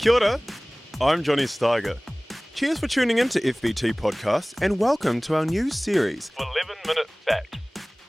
Kia ora, I'm Johnny Steiger. Cheers for tuning in to FBT Podcast and welcome to our new series, 11 Minute Fact.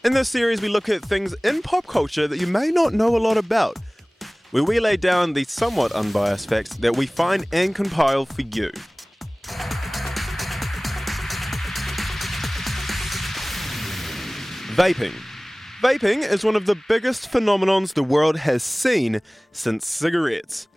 In this series, we look at things in pop culture that you may not know a lot about, where we lay down the somewhat unbiased facts that we find and compile for you. Vaping. Vaping is one of the biggest phenomenons the world has seen since cigarettes.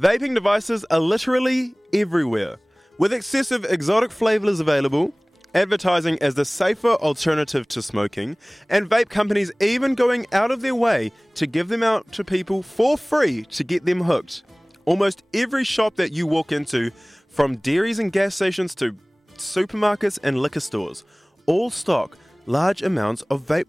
Vaping devices are literally everywhere, with excessive exotic flavors available, advertising as the safer alternative to smoking, and vape companies even going out of their way to give them out to people for free to get them hooked. Almost every shop that you walk into, from dairies and gas stations to supermarkets and liquor stores, all stock large amounts of vape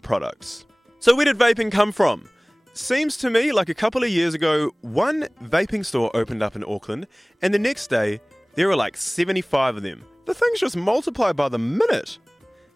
products. So, where did vaping come from? Seems to me like a couple of years ago, one vaping store opened up in Auckland, and the next day, there were like 75 of them. The things just multiply by the minute.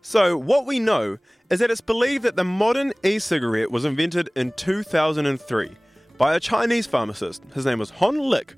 So, what we know is that it's believed that the modern e cigarette was invented in 2003 by a Chinese pharmacist. His name was Hon Lik.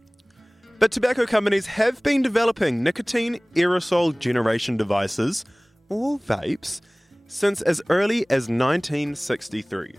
But tobacco companies have been developing nicotine aerosol generation devices, or vapes, since as early as 1963.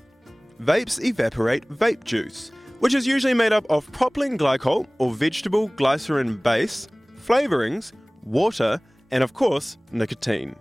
Vapes evaporate vape juice, which is usually made up of propylene glycol or vegetable glycerin base, flavorings, water, and of course, nicotine.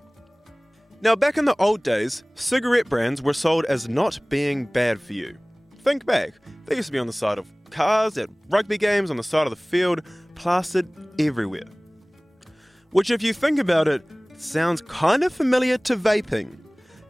Now, back in the old days, cigarette brands were sold as not being bad for you. Think back, they used to be on the side of cars, at rugby games, on the side of the field, plastered everywhere. Which, if you think about it, sounds kind of familiar to vaping.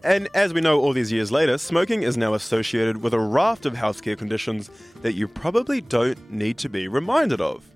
And as we know all these years later, smoking is now associated with a raft of healthcare conditions that you probably don't need to be reminded of.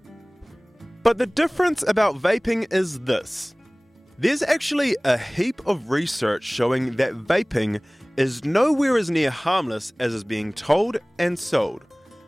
But the difference about vaping is this there's actually a heap of research showing that vaping is nowhere as near harmless as is being told and sold,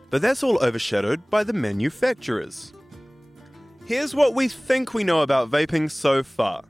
but that's all overshadowed by the manufacturers. Here's what we think we know about vaping so far.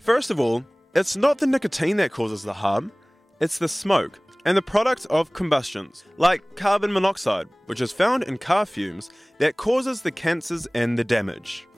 First of all, it's not the nicotine that causes the harm, it's the smoke and the products of combustions, like carbon monoxide, which is found in car fumes, that causes the cancers and the damage.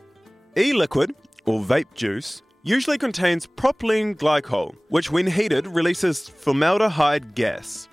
E liquid, or vape juice, usually contains propylene glycol, which, when heated, releases formaldehyde gas.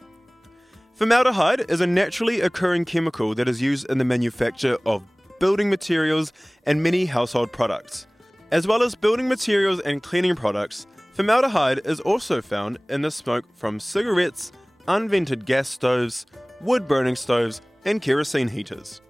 Formaldehyde is a naturally occurring chemical that is used in the manufacture of building materials and many household products. As well as building materials and cleaning products, formaldehyde is also found in the smoke from cigarettes, unvented gas stoves, wood burning stoves, and kerosene heaters.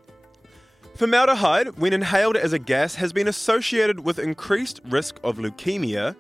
Formaldehyde, when inhaled as a gas, has been associated with increased risk of leukemia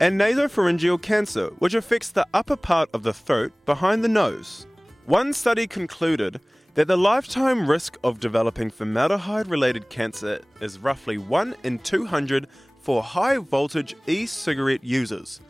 and nasopharyngeal cancer, which affects the upper part of the throat behind the nose. One study concluded that the lifetime risk of developing formaldehyde related cancer is roughly 1 in 200 for high voltage e cigarette users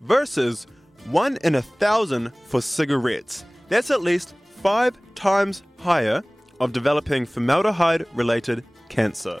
versus 1 in a thousand for cigarettes. That's at least five times higher of developing formaldehyde related cancer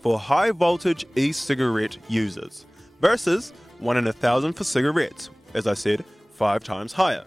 for high voltage e cigarette users versus 1 in a thousand for cigarettes. As I said, five times higher.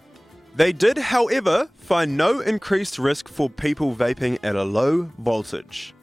They did, however, find no increased risk for people vaping at a low voltage.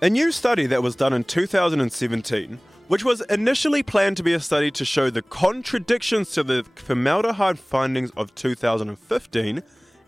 A new study that was done in 2017 which was initially planned to be a study to show the contradictions to the formaldehyde findings of 2015,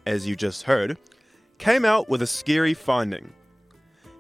as you just heard, came out with a scary finding.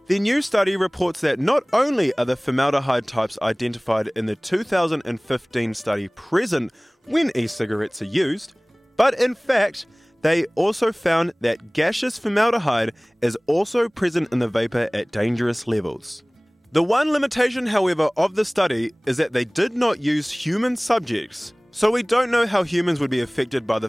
The new study reports that not only are the formaldehyde types identified in the 2015 study present when e cigarettes are used, but in fact, they also found that gaseous formaldehyde is also present in the vapor at dangerous levels. The one limitation, however, of the study is that they did not use human subjects, so we don't know how humans would be affected by the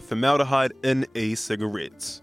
formaldehyde in e cigarettes.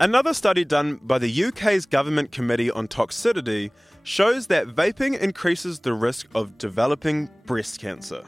Another study done by the UK's Government Committee on Toxicity shows that vaping increases the risk of developing breast cancer.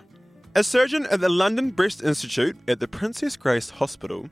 A surgeon at the London Breast Institute at the Princess Grace Hospital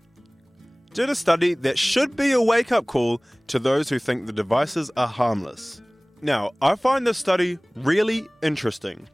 did a study that should be a wake up call to those who think the devices are harmless. Now, I find this study really interesting.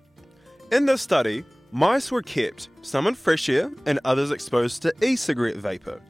In this study, mice were kept, some in fresh air and others exposed to e cigarette vapor.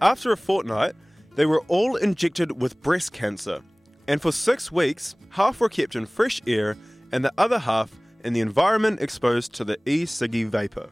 After a fortnight, they were all injected with breast cancer, and for six weeks, half were kept in fresh air and the other half in the environment exposed to the e ciggy vapor.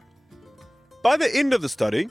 By the end of the study,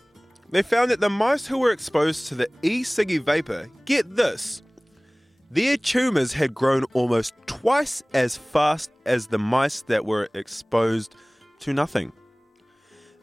they found that the mice who were exposed to the e ciggy vapor, get this, their tumours had grown almost twice as fast as the mice that were exposed to nothing.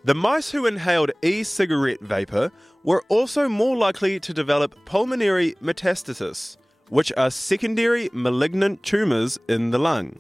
The mice who inhaled e cigarette vapor were also more likely to develop pulmonary metastasis, which are secondary malignant tumours in the lung,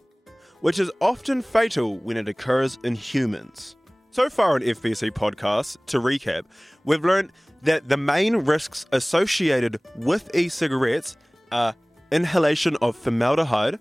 which is often fatal when it occurs in humans. So far on FBT podcasts, to recap, we've learned that the main risks associated with e cigarettes are inhalation of formaldehyde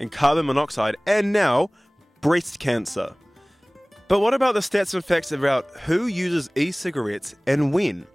and carbon monoxide, and now breast cancer. But what about the stats and facts about who uses e cigarettes and when?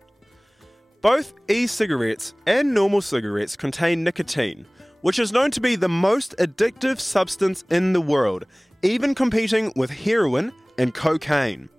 Both e cigarettes and normal cigarettes contain nicotine, which is known to be the most addictive substance in the world, even competing with heroin and cocaine.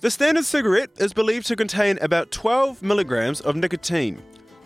The standard cigarette is believed to contain about 12 milligrams of nicotine,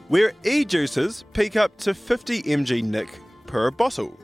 where e juices peak up to 50 mg nic per bottle.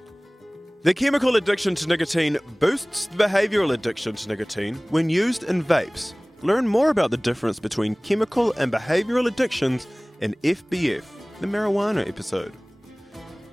The chemical addiction to nicotine boosts the behavioral addiction to nicotine when used in vapes. Learn more about the difference between chemical and behavioral addictions in FBF, the marijuana episode.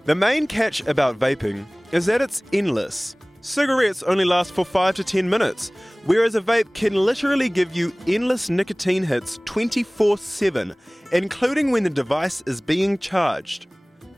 The main catch about vaping is that it's endless. Cigarettes only last for 5 to 10 minutes, whereas a vape can literally give you endless nicotine hits 24 7, including when the device is being charged.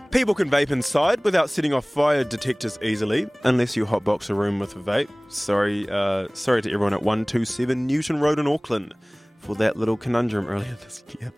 People can vape inside without setting off fire detectors easily, unless you hotbox a room with a vape. Sorry, uh, sorry to everyone at 127 Newton Road in Auckland for that little conundrum earlier this year.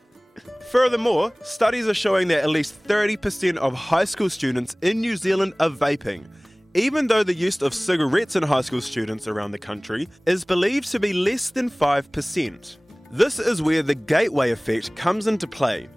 Furthermore, studies are showing that at least 30% of high school students in New Zealand are vaping, even though the use of cigarettes in high school students around the country is believed to be less than 5%. This is where the gateway effect comes into play.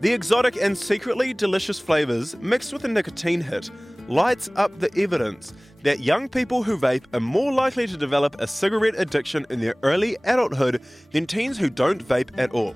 The exotic and secretly delicious flavours mixed with a nicotine hit lights up the evidence that young people who vape are more likely to develop a cigarette addiction in their early adulthood than teens who don't vape at all.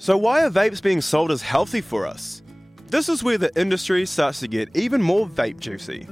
So, why are vapes being sold as healthy for us? This is where the industry starts to get even more vape juicy.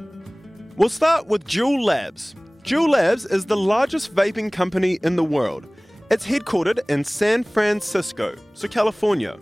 We'll start with Juul Labs. Juul Labs is the largest vaping company in the world. It's headquartered in San Francisco, so California.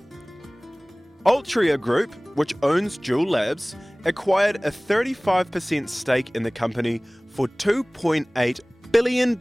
Altria Group, which owns Juul Labs, acquired a 35% stake in the company for $2.8 billion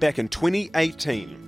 back in 2018.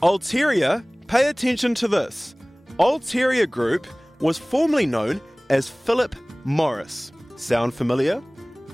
Altria, pay attention to this. Altria Group was formerly known as Philip Morris. Sound familiar?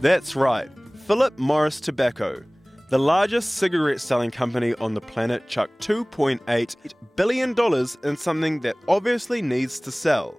That's right, Philip Morris Tobacco. The largest cigarette selling company on the planet chucked $2.8 billion in something that obviously needs to sell.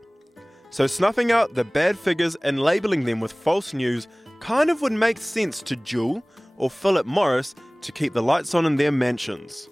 So, snuffing out the bad figures and labeling them with false news kind of would make sense to Juul or Philip Morris to keep the lights on in their mansions.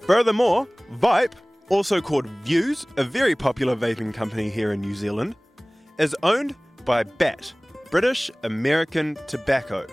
Furthermore, Vype, also called Vuse, a very popular vaping company here in New Zealand, is owned by BAT, British American Tobacco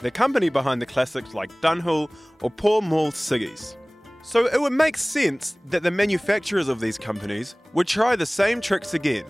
the company behind the classics like Dunhill or Pall Mall Ciggies. So it would make sense that the manufacturers of these companies would try the same tricks again,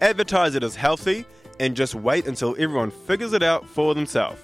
advertise it as healthy, and just wait until everyone figures it out for themselves.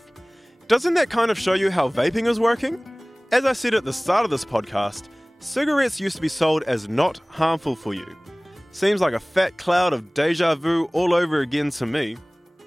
Doesn't that kind of show you how vaping is working? As I said at the start of this podcast, cigarettes used to be sold as not harmful for you. Seems like a fat cloud of deja vu all over again to me.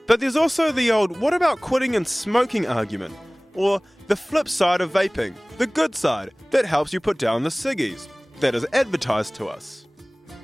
But there's also the old what about quitting and smoking argument, or the flip side of vaping, the good side that helps you put down the ciggies, that is advertised to us.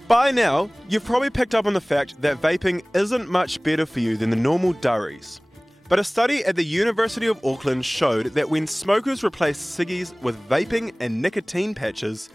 By now, you've probably picked up on the fact that vaping isn't much better for you than the normal durries. But a study at the University of Auckland showed that when smokers replace ciggies with vaping and nicotine patches,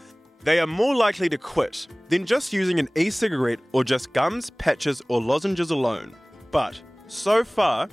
they are more likely to quit than just using an e cigarette or just gums, patches, or lozenges alone. But so far,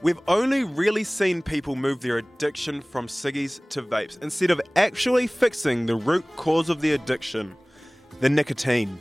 we've only really seen people move their addiction from ciggies to vapes instead of actually fixing the root cause of the addiction the nicotine.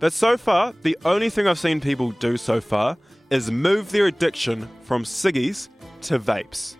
But so far, the only thing I've seen people do so far is move their addiction from ciggies to vapes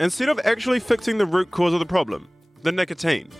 instead of actually fixing the root cause of the problem the nicotine.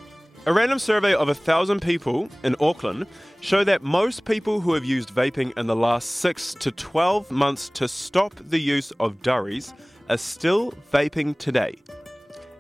A random survey of a thousand people in Auckland show that most people who have used vaping in the last 6 to 12 months to stop the use of durries are still vaping today.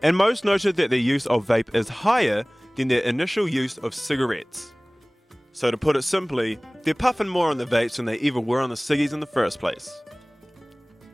And most noted that their use of vape is higher than their initial use of cigarettes. So to put it simply, they're puffing more on the vapes than they ever were on the ciggies in the first place.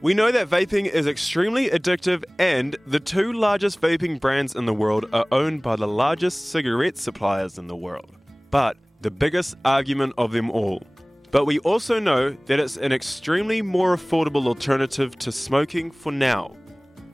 We know that vaping is extremely addictive, and the two largest vaping brands in the world are owned by the largest cigarette suppliers in the world. But the biggest argument of them all. But we also know that it's an extremely more affordable alternative to smoking for now.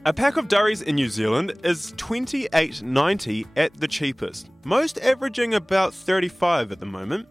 A pack of durries in New Zealand is $28.90 at the cheapest, most averaging about 35 at the moment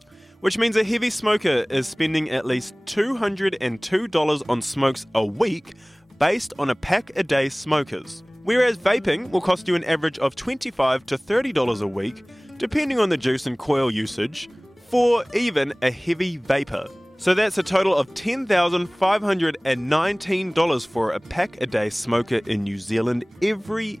which means a heavy smoker is spending at least $202 on smokes a week based on a pack a day smokers. Whereas vaping will cost you an average of 25 to $30 a week, depending on the juice and coil usage, for even a heavy vapor. So that's a total of $10,519 for a pack a day smoker in New Zealand every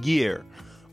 year.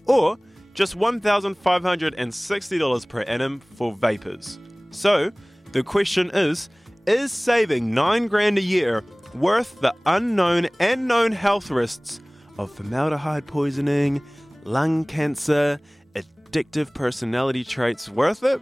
Or just $1,560 per annum for vapors. So, the question is Is saving 9 grand a year worth the unknown and known health risks of formaldehyde poisoning, lung cancer, addictive personality traits worth it?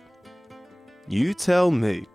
You tell me.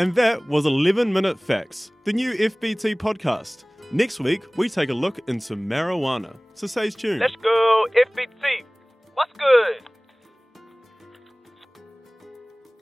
And that was 11 Minute Facts, the new FBT podcast. Next week, we take a look into marijuana. So stay tuned. Let's go, FBT. What's good?